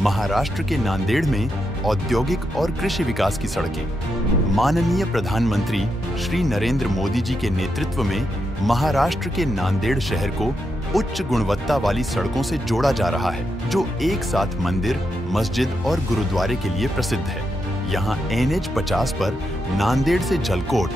महाराष्ट्र के नांदेड़ में औद्योगिक और कृषि विकास की सड़कें। माननीय प्रधानमंत्री श्री नरेंद्र मोदी जी के नेतृत्व में महाराष्ट्र के नांदेड़ शहर को उच्च गुणवत्ता वाली सड़कों से जोड़ा जा रहा है, जो एक साथ मंदिर, मस्जिद और गुरुद्वारे के लिए प्रसिद्ध है। यहाँ एन एच पचास पर नांदेड़ से जलकोट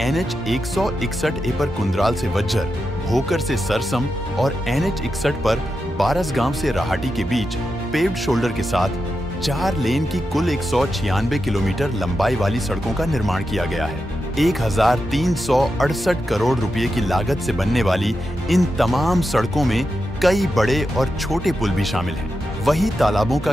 एन एच एक सौ ए पर कुंद्राल से वज्जर, भोकर से सरसम और एन एच इकसठ पर बारस गाँव से राहाटी के बीच पेव्ड शोल्डर के साथ चार लेन की कुल एक सौ छियानबे किलोमीटर लंबाई वाली सड़कों का निर्माण किया गया है। एक हज़ार तीन सौ अड़सठ करोड़ रुपए की लागत से बनने वाली इन तमाम सड़कों में कई बड़े और छोटे पुल भी शामिल हैं। वही तालाबों का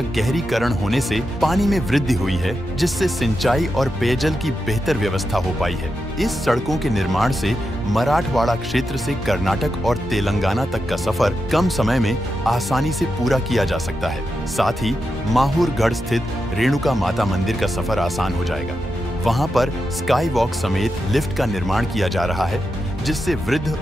गहरीकरण होने से पानी में वृद्धि हुई है, जिससे सिंचाई और पेयजल की बेहतर व्यवस्था हो पाई है। इस सड़कों के निर्माण से मराठवाड़ा क्षेत्र से कर्नाटक और तेलंगाना तक का सफ़र कम समय में आसानी से पूरा किया जा सकता है। साथ ही माहूरगढ़ स्थित रेणुका माता मंदिर का सफ़र आसान हो जाएगा। वहाँ पर स्काई वॉक समेत लिफ्ट का निर्माण किया जा रहा है, जिससे वृद्ध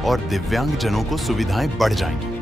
और दिव्यांग जनों को सुविधाएँ बढ़ जाएँगी।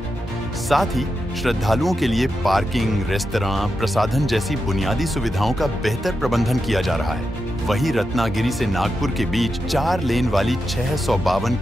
साथ ही श्रद्धालुओं के लिए पार्किंग, रेस्तरां, प्रसाधन जैसी बुनियादी सुविधाओं का बेहतर प्रबंधन किया जा रहा है। वही रत्नागिरी से नागपुर के बीच चार लेन वाली छह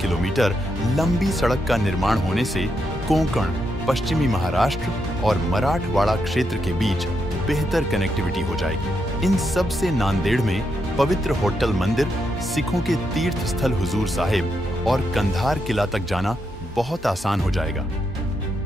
किलोमीटर लंबी सड़क का निर्माण होने से कोंकण, पश्चिमी महाराष्ट्र और मराठवाड़ा क्षेत्र के बीच बेहतर कनेक्टिविटी हो जाएगी। इन सबसे नांदेड़ में पवित्र होटल मंदिर, सिखों के तीर्थ स्थल हुजूर साहिब और कंधार किला तक जाना बहुत आसान हो जाएगा।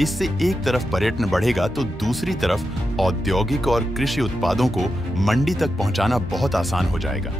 इससे एक तरफ़ पर्यटन बढ़ेगा तो दूसरी तरफ़ औद्योगिक और कृषि उत्पादों को मंडी तक पहुंचाना बहुत आसान हो जाएगा।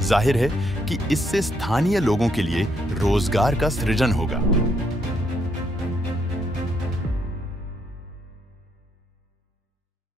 ज़ाहिर है कि इससे स्थानीय लोगों के लिए रोज़गार का सृजन होगा।